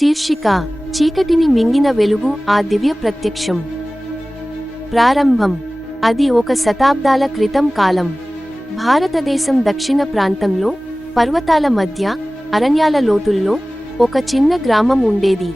శీర్షిక చీకటిని మింగిన వెలుగు ఆ దివ్య ప్రత్యక్షం. ప్రారంభం అది ఒక శతాబ్దాల క్రితం కాలం. భారతదేశం దక్షిణ ప్రాంతంలో పర్వతాల మధ్య అరణ్యాల లోతుల్లో ఒక చిన్న గ్రామం ఉండేది.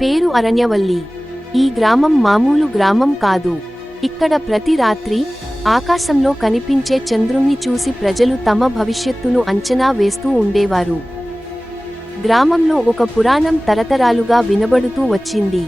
పేరు అరణ్యవల్లి. ఈ గ్రామం మామూలు గ్రామం కాదు. ఇక్కడ ప్రతి రాత్రి ఆకాశంలో కనిపించే చంద్రుణ్ణి చూసి ప్రజలు తమ భవిష్యత్తును అంచనా వేస్తూ ఉండేవారు. గ్రామంలో ఒక పురాణం తరతరాలుగా వినబడుతూ వచ్చింది.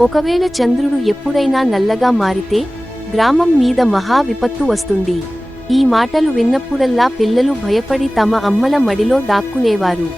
ఒకవేళ చంద్రుడు ఎప్పుడైనా నల్లగా మారితే గ్రామం మీద మహా విపత్తు వస్తుంది. ఈ మాటలు విన్నప్పుడల్లా పిల్లలు భయపడి తమ అమ్మల మడిలో దాక్కునేవారు.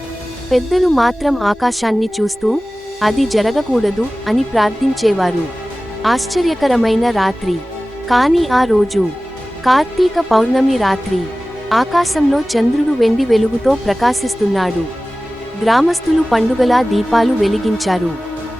పెద్దలు మాత్రం ఆకాశాన్ని చూస్తూ అది జరగకూడదు అని ప్రార్థించేవారు. ఆశ్చర్యకరమైన రాత్రి. కాని ఆ రోజు కార్తీక పౌర్ణమి రాత్రి ఆకాశంలో చంద్రుడు వెండి వెలుగుతో ప్రకాశిస్తున్నాడు. గ్రామస్తులు పండుగలా దీపాలు వెలిగించారు.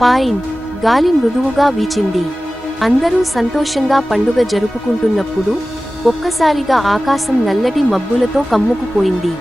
పాయింట్ గాలి మృదువుగా వీచింది. అందరూ సంతోషంగా పండుగ జరుపుకుంటున్నప్పుడు ఒక్కసారిగా ఆకాశం నల్లటి మబ్బులతో కమ్ముకుపోయింది.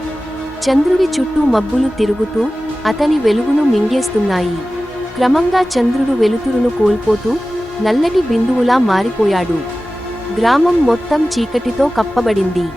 చంద్రుడి చుట్టూ మబ్బులు తిరుగుతూ అతని వెలుగును మింగేస్తున్నాయి. క్రమంగా చంద్రుడు వెలుతురును కోల్పోతూ నల్లటి బిందువులా మారిపోయాడు. గ్రామం మొత్తం చీకటితో కప్పబడింది.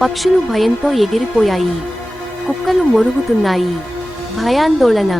పక్షులు భయంతో ఎగిరిపోయాయి. కుక్కలు మొరుగుతున్నాయి. భయాందోళన.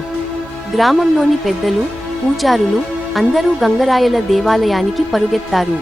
గ్రామంలోని పెద్దలు పూజారులు అందరూ గంగరాయల దేవాలయానికి పరుగెత్తారు.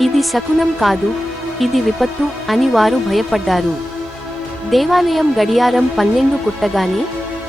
ఇది శకునం కాదు ఇది విపత్తు అని వారు భయపడ్డారు. దేవాలయం గడియారం పన్నెండు కుట్టగానే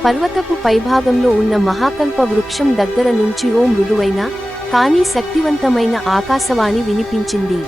పర్వతపు పైభాగంలో ఉన్న మహాకల్ప వృక్షం దగ్గర నుంచి ఓ మృదువైన కానీ శక్తివంతమైన ఆకాశవాణి వినిపించింది.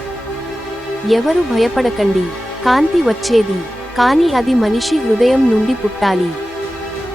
ఎవరు భయపడకండి కాంతి వచ్చేది కానీ అది మనిషి హృదయం నుండి పుట్టాలి.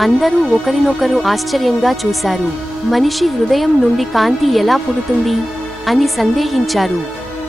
అందరూ ఒకరినొకరు ఆశ్చర్యంగా చూశారు. మనిషి హృదయం నుండి కాంతి ఎలా పుడుతుంది? అని సందేహించారు.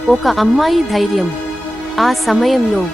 ఒక అమ్మాయి ధైర్యం. ఆ సమయంలో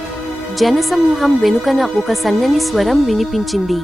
జనసమూహం వెనుకన ఒక సన్నని స్వరం వినిపించింది.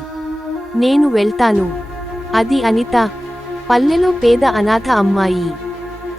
నేను వెళ్తాను. అది అనిత. పల్లెలో పేద అనాథ అమ్మాయి.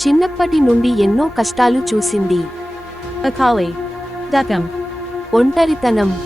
చిన్నప్పటి నుండి ఎన్నో కష్టాలు చూసింది. ఒంటరితనం.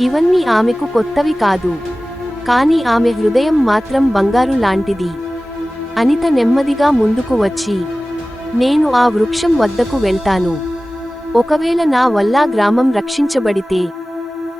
ఇవన్నీ ఆమెకు కొత్తవి కాదు. కాని ఆమె హృదయం మాత్రం బంగారు లాంటిది. అనిత నెమ్మదిగా ముందుకు వచ్చి నేను ఆ వృక్షం వద్దకు వెళ్తాను. ఒకవేళ నా వల్ల గ్రామం రక్షించబడితే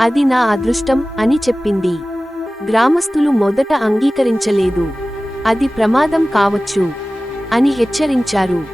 అది నా అదృష్టం అని చెప్పింది. గ్రామస్తులు మొదట అంగీకరించలేదు. అది ప్రమాదం కావచ్చు అని హెచ్చరించారు.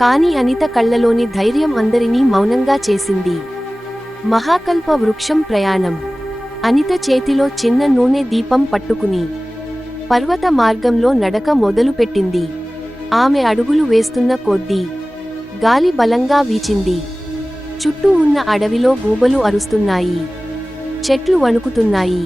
కాని అనిత కళ్ళలోని ధైర్యం అందరినీ మౌనంగా చేసింది. మహాకల్ప వృక్షం ప్రయాణం. అనిత చేతిలో చిన్న నూనె దీపం పట్టుకుని పర్వత మార్గంలో నడక మొదలుపెట్టింది. ఆమె అడుగులు వేస్తున్న కొద్దీ గాలి బలంగా వీచింది. చుట్టూ ఉన్న అడవిలో గూబలు అరుస్తున్నాయి. చెట్లు వణుకుతున్నాయి.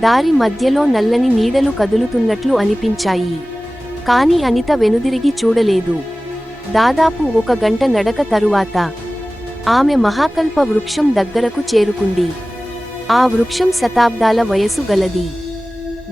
దారి మధ్యలో నల్లని నీడలు కదులుతున్నట్లు అనిపించాయి. కాని అనిత వెనుదిరిగి చూడలేదు. దాదాపు ఒక గంట నడక తరువాత ఆమె మహాకల్ప వృక్షం దగ్గరకు చేరుకుంది. ఆ వృక్షం శతాబ్దాల వయసు గలది.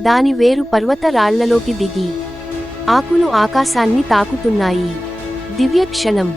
దాని వేరు పర్వత రాళ్ళలోకి దిగి ఆకులు ఆకాశాన్ని తాకుతున్నాయి. దివ్య క్షణం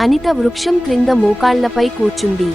అనిత వృక్షం క్రింద మోకాళ్ళపై కూర్చుంది.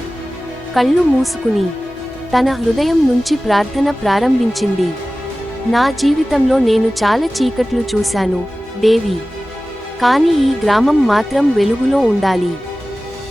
కళ్ళు మూసుకుని తన హృదయం నుంచి ప్రార్థన ప్రారంభించింది. నా జీవితంలో నేను చాలా చీకట్లు చూశాను దేవి. కానీ ఈ గ్రామం మాత్రం వెలుగులో ఉండాలి.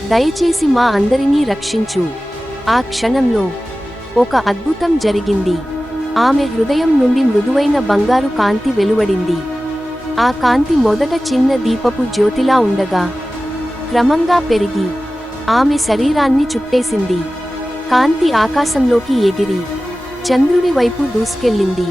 దయచేసి మా అందరినీ రక్షించు. ఆ క్షణంలో ఒక అద్భుతం జరిగింది. ఆమె హృదయం నుండి మృదువైన బంగారు కాంతి వెలువడింది. ఆ కాంతి మొదట చిన్న దీపపు జ్యోతిలా ఉండగా క్రమంగా పెరిగి ఆమె శరీరాన్ని చుట్టేసింది. కాంతి ఆకాశంలోకి ఎగిరి చంద్రుడి వైపు దూసుకెళ్ళింది.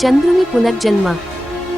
చంద్రుని పునర్జన్మ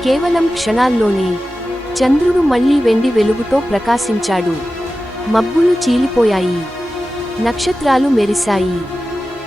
కేవలం క్షణాల్లోనే చంద్రుడు మళ్ళీ వెండి వెలుగుతో ప్రకాశించాడు. మబ్బులు చీలిపోయాయి. నక్షత్రాలు మెరిశాయి.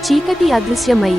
చీకటి అదృశ్యమై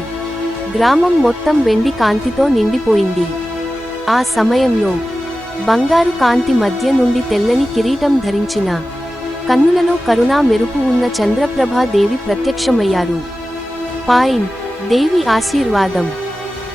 గ్రామం మొత్తం వెండి కాంతితో నిండిపోయింది. ఆ సమయంలో బంగారు కాంతి మధ్య నుండి తెల్లని కిరీటం ధరించిన కన్నులలో కరుణా మెరుపు ఉన్న చంద్రప్రభా దేవి ప్రత్యక్షమయ్యారు. పాయిన్ దేవి ఆశీర్వాదం.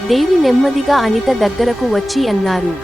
దేవి నెమ్మదిగా అనిత దగ్గరకు వచ్చి అన్నారు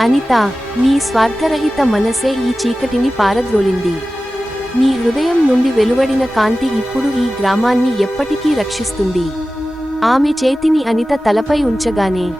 అనిత నీ స్వార్థరహిత మనసే ఈ చీకటిని పారద్రోలింది. మీ హృదయం నుండి వెలువడిన కాంతి ఇప్పుడు ఈ గ్రామాన్ని ఎప్పటికీ రక్షిస్తుంది. ఆమె చేతిని అనిత తలపై ఉంచగానే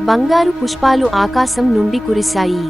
బంగారు పుష్పాలు ఆకాశం నుండి కురిశాయి.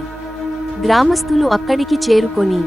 గ్రామస్తులు అక్కడికి చేరుకొని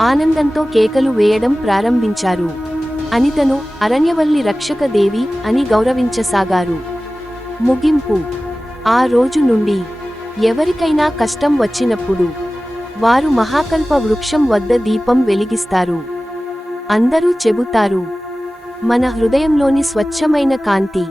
ఆనందంతో కేకలు వేయడం ప్రారంభించారు. అనితను అరణ్యవల్లి రక్షక దేవి అని గౌరవించసాగారు. ముగింపు. ఆ రోజు నుండి ఎవరికైనా కష్టం వచ్చినప్పుడు వారు మహాకల్ప వృక్షం వద్ద దీపం వెలిగిస్తారు. అందరూ చెబుతారు మన హృదయంలోని స్వచ్ఛమైన కాంతి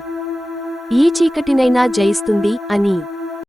ఈ చీకటినైనా జయిస్తుంది అని.